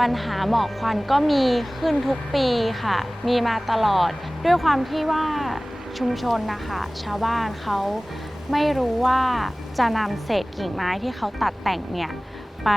ปัญหาหมอกควันก็มีขึ้นทุกปีค่ะ มีมาตลอด ด้วยความที่ว่าชุมชนนะคะ ชาวบ้านเขาไม่รู้ว่าจะนำเศษกิ่งไม้ที่เขาตัดแต่งเนี่ยไป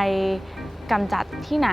กำจัดที่ไหน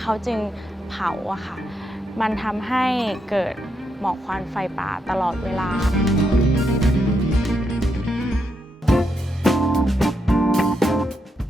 เขาจึงเผาอะค่ะ มันทำให้เกิดหมอกควันไฟป่าตลอดเวลา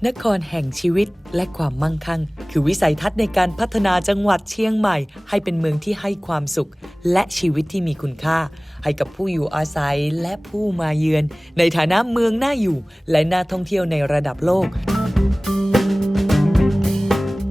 นครแห่งชีวิตและความมั่งคั่ง คือวิสัยทัศน์ในการพัฒนาจังหวัดเชียงใหม่ ให้เป็นเมืองที่ให้ความสุข และชีวิตที่มีคุณค่า ให้กับผู้อยู่อาศัยและผู้มาเยือน ในฐานะเมืองน่าอยู่ และน่าท่องเที่ยวในระดับโลก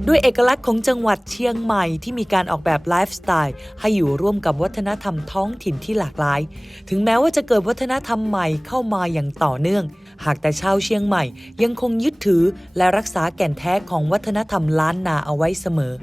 ด้วยเอกลักษณ์ของจังหวัดเชียงใหม่ที่มีการออกแบบไลฟ์สไตล์ให้อยู่ร่วมกับวัฒนธรรมท้องถิ่นที่หลากหลาย ถึงแม้ว่าจะเกิดวัฒนธรรมใหม่เข้ามาอย่างต่อเนื่อง หากแต่ชาวเชียงใหม่ยังคงยึดถือและรักษาแก่นแท้ของวัฒนธรรมล้านนาเอาไว้เสมอ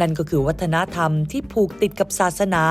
นั่นก็คือวัฒนธรรมที่ผูกติดกับศาสนา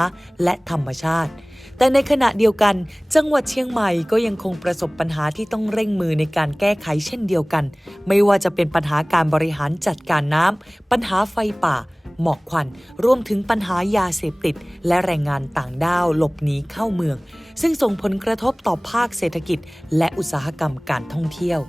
และธรรมชาติ แต่ในขณะเดียวกัน จังหวัดเชียงใหม่ก็ยังคงประสบปัญหาที่ต้องเร่งมือในการแก้ไขเช่นเดียวกัน ไม่ว่าจะเป็นปัญหาการบริหารจัดการน้ำปัญหาไฟป่า หมอกควัน รวมถึงปัญหายาเสพติด และแรงงานต่างด้าวหลบหนีเข้าเมือง ซึ่งส่งผลกระทบต่อภาคเศรษฐกิจ และอุตสาหกรรมการท่องเที่ยว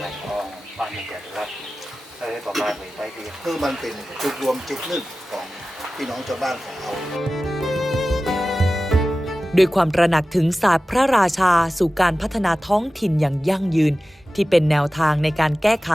ในคลองบ้านมันเกิดรัฐได้ประมาณหนึ่งไปดีคือมันเป็นจุดรวมจุดหนึ่งของพี่น้องชาวบ้านของเรา ด้วยความตระหนักถึงศาสตร์พระราชาสู่การพัฒนาท้องถิ่นอย่างยั่งยืน ที่เป็นแนวทางในการแก้ไข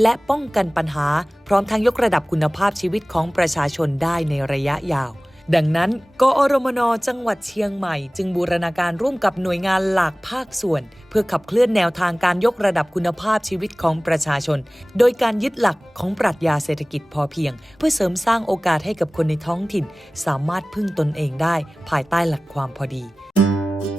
และป้องกันปัญหา พร้อมทั้งยกระดับคุณภาพชีวิตของประชาชนได้ในระยะยาว ดังนั้นกอรมนจังหวัดเชียงใหม่ จึงบูรณาการร่วมกับหน่วยงานหลากภาคส่วน เพื่อขับเคลื่อนแนวทางการยกระดับคุณภาพชีวิตของประชาชน โดยการยึดหลักของปรัชญาเศรษฐกิจพอเพียง เพื่อเสริมสร้างโอกาสให้กับคนในท้องถิ่น สามารถพึ่งตนเองได้ ภายใต้หลักความพอดี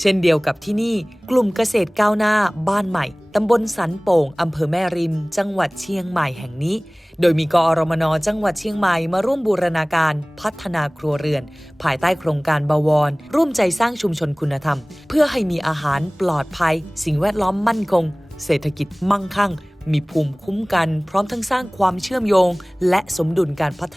เช่นเดียวกับที่นี่กลุ่มเกษตรก้าวหน้าบ้านใหม่ ตำบลสันโป่ง อำเภอแม่ริม จังหวัดเชียงใหม่แห่งนี้ โดยมีกอรมนจังหวัดเชียงใหม่มาร่วมบูรณาการพัฒนาครัวเรือน ภายใต้โครงการบวร ร่วมใจสร้างชุมชนคุณธรรม เพื่อให้มีอาหารปลอดภัย สิ่งแวดล้อมมั่นคง เศรษฐกิจมั่งคั่ง มีภูมิคุ้มกัน พร้อมทั้งสร้างความเชื่อมโยง และสมดุลการพัฒ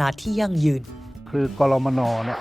นาที่ยั่งยืน คือกรมนเนี่ย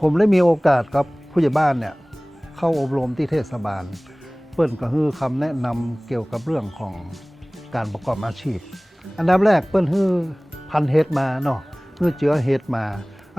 ผมได้มีโอกาสกับผู้ใหญ่บ้านเนี่ย เข้าอบรมที่เทศบาล เปิ้นก็คือคำแนะนำเกี่ยวกับเรื่องของการประกอบอาชีพ อันดับแรกเปิ้นคือพันเฮ็ดมาเนาะคือเจือเฮ็ดมา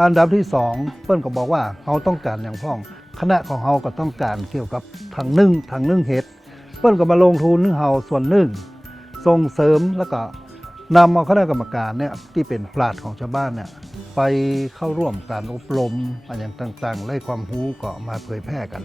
อันดับที่สองเปิ้นก็บอกว่าเขาต้องการอย่างพ้อง คณะของเขาก็ต้องการเกี่ยวกับทางนึ่งทางนึ่งเฮ็ด เปิ้นก็มาลงทุนนึ่งเฮาส่วนหนึ่งส่งเสริมแล้วก็ นำเอาคณะกรรมการเนี่ยที่เป็นปราชญ์ของชาวบ้านเนี่ยไปเข้าร่วมการอบรมอะไรอย่างต่างๆไล่ความรู้ก็มาเผยแพร่กัน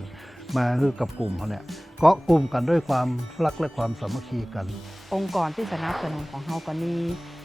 มาคือกับกลุ่มเขาเนี่ยกาะกลุ่มกันด้วยความรักและความสามัคคีกัน องค์กรที่สนับสนุนของเราก็มี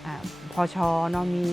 อ่พชเนาะมี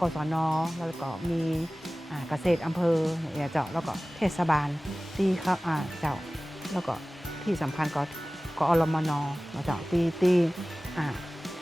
กศนแล้วก็มีเกษตรอำเภอเนี่ยเจ้าแล้วก็เทศบาลที่ครับเจ้าแล้วก็ที่สำคัญก็กอรมนเนาะเจ้าที่ที่อ่า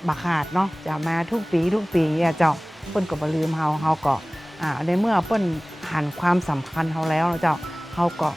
บักขาดเนาะจะมาทุกปีทุกปีอะเจ้าเปิ้นก็บ่ลืมเฮาเฮาก็อ่าในเมื่อเปิ้นหันความสำคัญเฮาแล้วเจ้าเฮาก็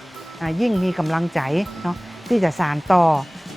อ่ายิ่งมีกำลังใจเนาะที่จะสานต่อ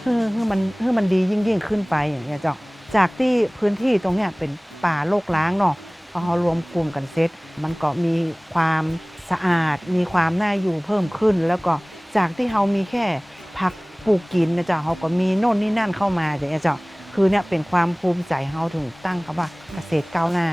ให้ให้มันให้มันดียิ่งยิ่งขึ้นไปอย่างเงี้ยเจ้าจากที่พื้นที่ตรงเนี้ยเป็นป่าโลกล้างเนาะพอเรารวมกลุ่มกันเซตมันก็มีความสะอาด มีความน่าอยู่เพิ่มขึ้น แล้วก็จากที่เรามีแค่ผักปลูกกินนะจ้าเราก็มีโน่นนี่นั่นเข้ามาอย่างเงี้ยจ้า คือเนี่ยเป็นความภูมิใจเราถึงตั้งคำว่าเกษตรก้าวหน้า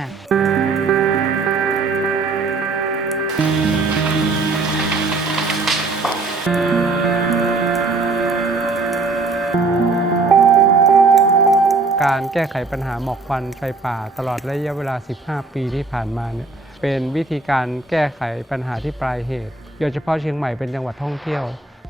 การแก้ไขปัญหาหมอกควันไฟป่าตลอดระยะเวลา 15 ปีที่ผ่านมาเนี่ยเป็นวิธีการแก้ไขปัญหาที่ปลายเหตุโดยเฉพาะเชียงใหม่เป็นจังหวัดท่องเที่ยว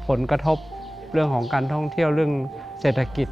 ผลกระทบเรื่องของการท่องเที่ยวเรื่องเศรษฐกิจ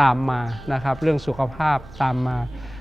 ตามมานะครับเรื่องสุขภาพตามมา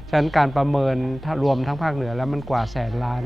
ฉะนั้นการประเมินถ้ารวมทั้งภาคเหนือแล้วมันกว่าแสนล้าน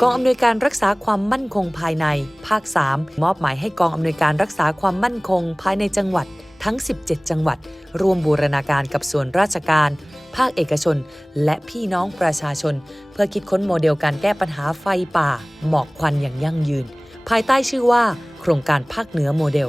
กองอำนวยการรักษาความมั่นคงภายใน ภาค 3 มอบหมายให้กองอำนวยการรักษาความมั่นคงภายในจังหวัดทั้ง 17 จังหวัด ร่วมบูรณาการกับส่วนราชการ ภาคเอกชน และพี่น้องประชาชน เพื่อคิดค้นโมเดลการแก้ปัญหาไฟป่า หมอกควันอย่างยั่งยืน ภายใต้ชื่อว่า โครงการภาคเหนือโมเดล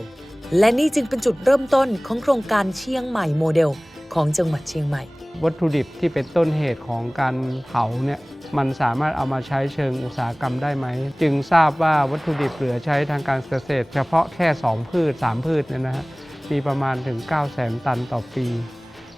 และนี่จึงเป็นจุดเริ่มต้นของโครงการเชียงใหม่โมเดล ของจังหวัดเชียงใหม่ วัตถุดิบที่เป็นต้นเหตุของการเผาเนี่ยมันสามารถเอามาใช้เชิงอุตสาหกรรมได้ไหม จึงทราบว่าวัตถุดิบเหลือใช้ทางการเกษตร เฉพาะแค่ 2 พืช 3 พืชเนี่ยนะฮะมีประมาณถึง 9 0 0 0 0 0ตันต่อปี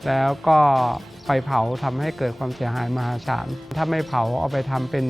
แล้วก็ไปเผาทำให้เกิดความเสียหายมหาศาลถ้าไม่เผาเอาไปทำเป็น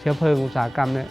เชื้อเพลิงอุตสาหกรรมเนี่ย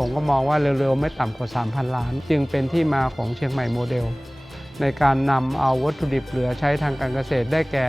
ผมก็มองว่าเร็วๆ ไม่ต่ำกว่า 3,000 ล้าน จึงเป็นที่มาของเชียงใหม่โมเดล ในการนำเอาวัตถุดิบเหลือใช้ทางการเกษตรได้แก่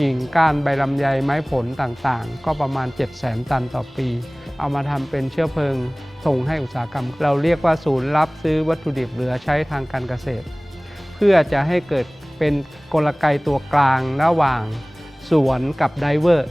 กิ่งก้านใบลำไยไม้ผลต่างๆ ก็ประมาณ 7 0 0 0 0 0 ตันต่อปี เอามาทำเป็นเชื้อเพลิงส่งให้อุตสาหกรรม เราเรียกว่าศูนย์รับซื้อวัตถุดิบเหลือใช้ทางการเกษตร เพื่อจะให้เกิดเป็นกลไกตัวกลางระหว่างสวนกับไดเวอร์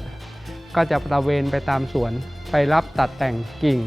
ก็จะตระเวนไปตามสวนไปรับตัดแต่งกิ่ง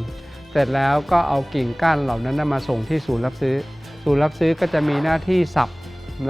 เสร็จแล้วก็เอากิ่งก้านเหล่านั้นมาส่งที่ศูนย์รับซื้อ ศูนย์รับซื้อก็จะมีหน้าที่สับ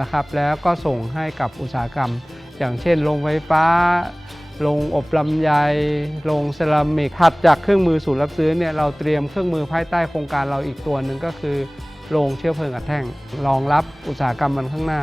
นะครับ แล้วก็ส่งให้กับอุตสาหกรรม อย่างเช่นโรงไฟฟ้าโรงอบลำไยโรงเซรามิกถัดจากเครื่องมือศูนย์รับซื้อเนี่ยเราเตรียมเครื่องมือภายใต้โครงการเราอีกตัวหนึ่งก็คือโรงเชื้อเพลิงอัดแท่งรองรับอุตสาหกรรมมันข้างหน้า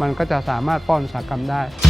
มันก็จะสามารถป้อนอุตสาหกรรมได้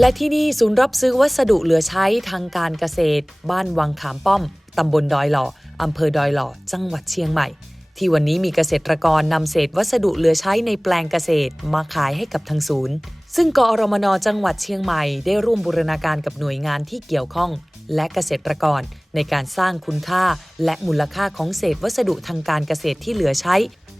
และที่นี่ศูนย์รับซื้อวัสดุเหลือใช้ทางการเกษตร บ้านวังขามป้อม ตำบลดอยหล่ออำเภอดอยหล่อ จังหวัดเชียงใหม่ ที่วันนี้มีเกษตรกรนำเศษวัสดุเหลือใช้ในแปลงเกษตรมาขายให้กับทางศูนย์ ซึ่งกอรมนจังหวัดเชียงใหม่ได้ร่วมบูรณาการกับหน่วยงานที่เกี่ยวข้อง และเกษตรกรในการสร้างคุณค่า และมูลค่าของเศษวัสดุทางการเกษตรที่เหลือใช้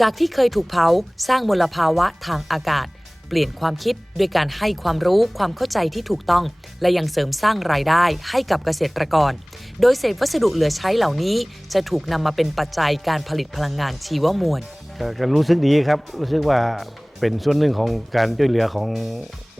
จากที่เคยถูกเผาสร้างมลภาวะทางอากาศ เปลี่ยนความคิดด้วยการให้ความรู้ความเข้าใจที่ถูกต้อง และยังเสริมสร้างรายได้ให้กับเกษตรกร โดยเศษวัสดุเหลือใช้เหล่านี้ จะถูกนำมาเป็นปัจจัยการผลิตพลังงานชีวมวลก็รู้สึกดีครับ รู้สึกว่าเป็นส่วนหนึ่งของการช่วยเหลือของ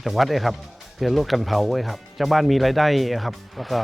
จังหวัดเลยครับ เพื่อลดการเผาครับชาวบ้านมีรายได้ครับ แล้วก็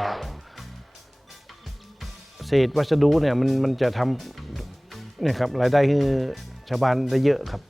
เศษวัสดุเนี่ยมันมันจะทำเนี่ยครับรายได้ให้ชาวบ้านได้เยอะครับ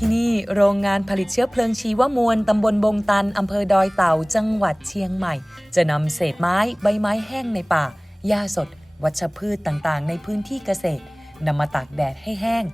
ที่นี่โรงงานผลิตเชื้อเพลิงชีวมวลตำบลบงตันอำเภอดอยเต่าจังหวัดเชียงใหม่ จะนำเศษไม้ใบไม้แห้งในป่าหญ้าสด วัชพืชต่างๆ ในพื้นที่เกษตรนำมาตากแดดให้แห้ง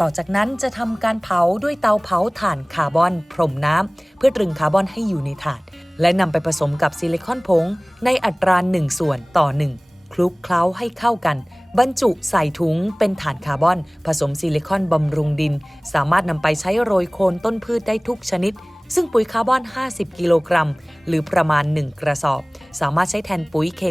ต่อจากนั้นจะทำการเผาด้วยเตาเผาถ่านคาร์บอน พรมน้ำเพื่อตรึงคาร์บอนให้อยู่ในถาดและนำไปผสมกับซิลิคอนผงในอัตรา1ส่วนต่อ1 คลุกเคล้าให้เข้ากัน บรรจุใส่ถุงเป็นฐานคาร์บอน ผสมซิลิคอนบำรุงดิน สามารถนำไปใช้โรยโคนต้นพืชได้ทุกชนิด ซึ่งปุ๋ยคาร์บอน 50 กิโลกรัม หรือประมาณ 1 กระสอบ สามารถใช้แทนปุ๋ยเค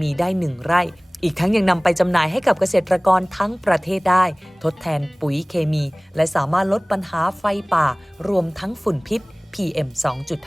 มีได้ 1 ไร่ อีกทั้งยังนำไปจำหน่ายให้กับเกษตรกรทั้งประเทศได้ ทดแทนปุ๋ยเคมี และสามารถลดปัญหาไฟป่า รวมทั้งฝุ่นพิษ PM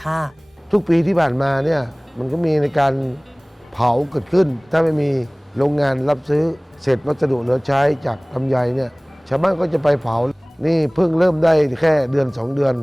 2.5 ทุกปีที่ผ่านมาเนี่ยมันก็มีในการเผาเกิดขึ้น ถ้าไม่มี โรงงานรับซื้อเศษวัสดุเหลือใช้จากลำไยเนี่ยชาวบ้านก็จะไปเผา นี่เพิ่งเริ่มได้แค่เดือนสองเดือน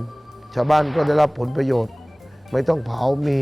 ชาวบ้านก็ได้รับผลประโยชน์ ไม่ต้องเผามี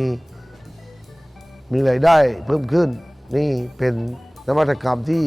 มีรายได้เพิ่มขึ้น นี่เป็นนวัตกรรมที่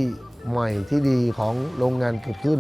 ใหม่ที่ดีของโรงงานเกิดขึ้น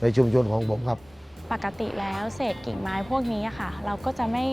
ในชุมชนของผมครับ ปกติแล้วเศษกิ่งไม้พวกนี้ค่ะ เราก็จะไม่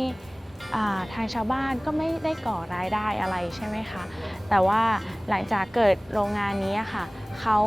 ทางชาวบ้านก็ไม่ได้ก่อรายได้อะไรใช่ไหมคะแต่ว่าหลังจากเกิดโรงงานนี้ค่ะเขา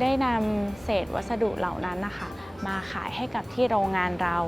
ได้นำเศษวัสดุเหล่านั้นนะคะมาขายให้กับที่โรงงานเรา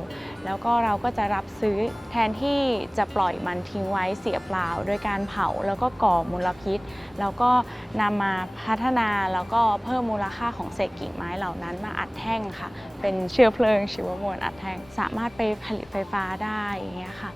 แล้วก็เราก็จะรับซื้อแทนที่จะปล่อยมันทิ้งไว้เสียเปล่า โดยการเผาแล้วก็ก่อมลพิษ แล้วก็นำมาพัฒนาแล้วก็เพิ่มมูลค่าของเศษกิ่งไม้เหล่านั้นมาอัดแท่งค่ะ เป็นเชื้อเพลิงชีวมวลอัดแท่ง สามารถไปผลิตไฟฟ้าได้อย่างเงี้ยค่ะ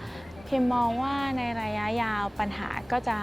พิมมองว่าในระยะยาวปัญหาก็จะ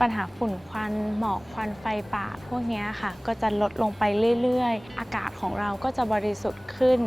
ปัญหาฝุ่นควันหมอกควันไฟป่า พวกนี้ค่ะ ก็จะลดลงไปเรื่อยๆ อากาศของเราก็จะบริสุทธิ์ขึ้น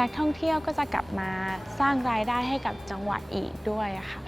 นักท่องเที่ยวก็จะกลับมาสร้างรายได้ให้กับจังหวัดอีกด้วยค่ะ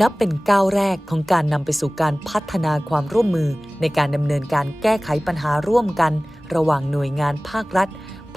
นับเป็นก้าวแรกของการนำไปสู่การพัฒนาความร่วมมือ ในการดำเนินการแก้ไขปัญหาร่วมกัน ระหว่างหน่วยงานภาครัฐ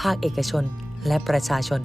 ภาคเอกชน และประชาชน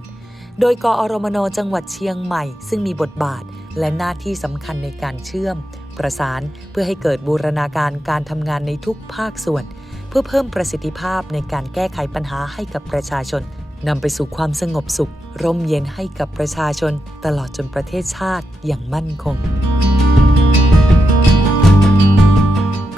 โดยกอรมนจังหวัดเชียงใหม่ ซึ่งมีบทบาทและหน้าที่สำคัญในการเชื่อม ประสานเพื่อให้เกิดบูรณาการการทำงานในทุกภาคส่วน เพื่อเพิ่มประสิทธิภาพในการแก้ไขปัญหาให้กับประชาชนนำไปสู่ความสงบสุข ร่มเย็นให้กับประชาชน ตลอดจนประเทศชาติอย่างมั่นคง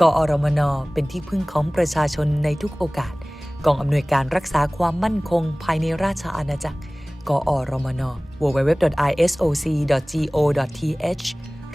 กอรมนเป็นที่พึ่งของประชาชนในทุกโอกาส กองอำนวยการรักษาความมั่นคงภายในราชอาณาจักร กอรมน www.isoc.go.th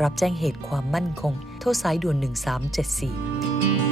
รับแจ้งเหตุความมั่นคง โทรสายด่วน 1374